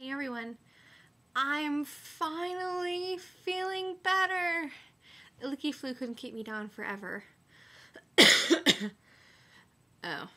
Hey everyone, I'm finally feeling better. Leaky flu couldn't keep me down forever. oh.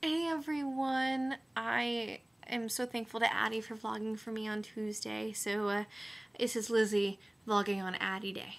Hey everyone, I am so thankful to Addie for vlogging for me on Tuesday. So uh, this is Lizzie vlogging on Addie Day,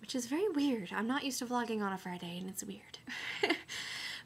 which is very weird. I'm not used to vlogging on a Friday and it's weird.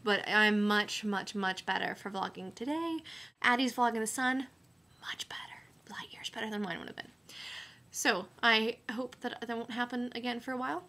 but I'm much, much, much better for vlogging today. Addie's vlog in the sun, much better. Light years better than mine would have been. So I hope that that won't happen again for a while.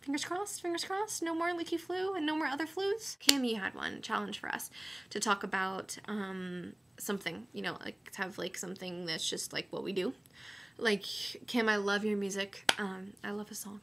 Fingers crossed, fingers crossed. No more leaky flu and no more other flus. Cammy had one challenge for us to talk about um, something, you know, like have like something that's just like what we do. Like, Kim, I love your music. Um, I love a song.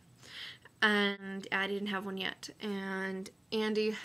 And Addie didn't have one yet. And Andy,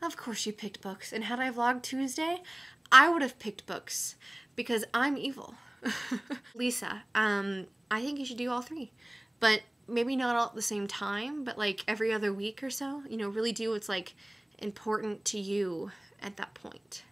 of course you picked books. And had I vlogged Tuesday, I would have picked books because I'm evil. Lisa, um, I think you should do all three. But maybe not all at the same time, but like every other week or so. You know, really do what's like important to you at that point.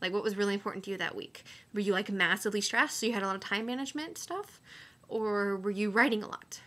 Like what was really important to you that week? Were you like massively stressed, so you had a lot of time management stuff? Or were you writing a lot?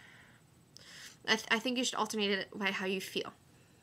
I, th- I think you should alternate it by how you feel.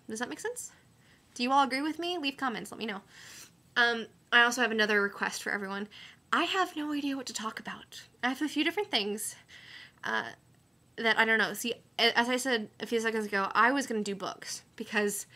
Does that make sense? Do you all agree with me? Leave comments, let me know. Um, I also have another request for everyone. I have no idea what to talk about. I have a few different things. Uh, that I don't know. See, as I said a few seconds ago, I was going to do books because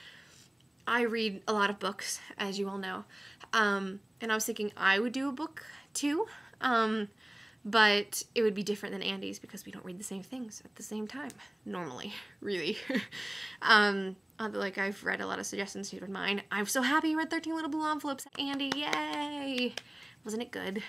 I read a lot of books, as you all know. Um, and I was thinking I would do a book too. Um, but it would be different than Andy's because we don't read the same things at the same time normally, really. um, like I've read a lot of suggestions you to mine. I'm so happy you read 13 Little Blue Envelopes, Andy. Yay! Wasn't it good?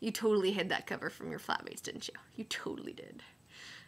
You totally hid that cover from your flatmates, didn't you? You totally did.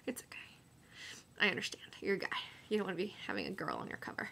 It's okay. I understand. You're a guy. You don't want to be having a girl on your cover.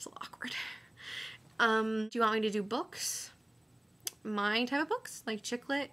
It's a little awkward. Um, do you want me to do books? My type of books, like chick lit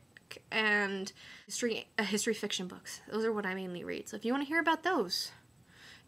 and history, uh, history fiction books. Those are what I mainly read. So if you want to hear about those,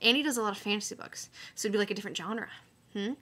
Annie does a lot of fantasy books, so it'd be like a different genre. Hmm?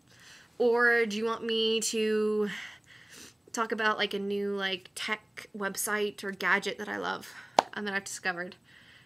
Or do you want me to talk about like a new like tech website or gadget that I love and that I've discovered?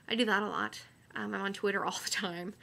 I do that a lot. Um, I'm on Twitter all the time.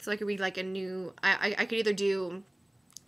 So I could read like a new. I, I, I could either do.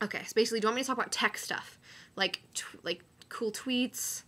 Okay, so basically, do you want me to talk about tech stuff, like like cool tweets,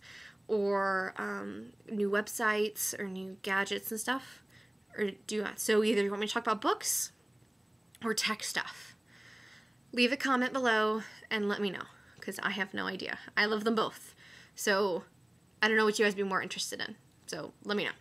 or um, new websites or new gadgets and stuff, or do you so either you want me to talk about books or tech stuff? Leave a comment below and let me know because I have no idea. I love them both, so I don't know what you guys be more interested in. So let me know.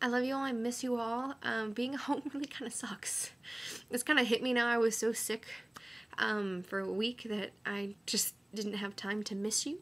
I love you all. I miss you all. Um, being home really kind of sucks. It's kind of hit me now. I was so sick um, for a week that I just didn't have time to miss you.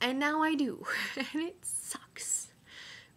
And now I do. and it sucks.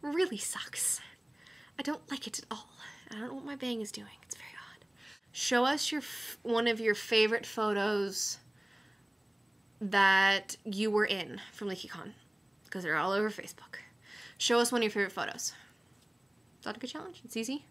Really sucks. I don't like it at all. I don't know what my bang is doing. It's very odd. Show us your one of your favorite photos that you were in from LeakyCon because they're all over Facebook. Show us one of your favorite photos. Is that a good challenge? It's easy.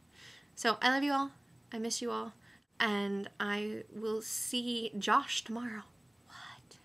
So I love you all. I miss you all. And I will see Josh tomorrow. What?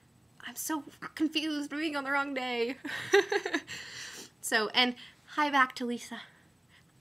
I'm so confused being on the wrong day. so, and hi back to Lisa.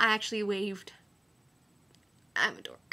I actually waved. I'm a dork.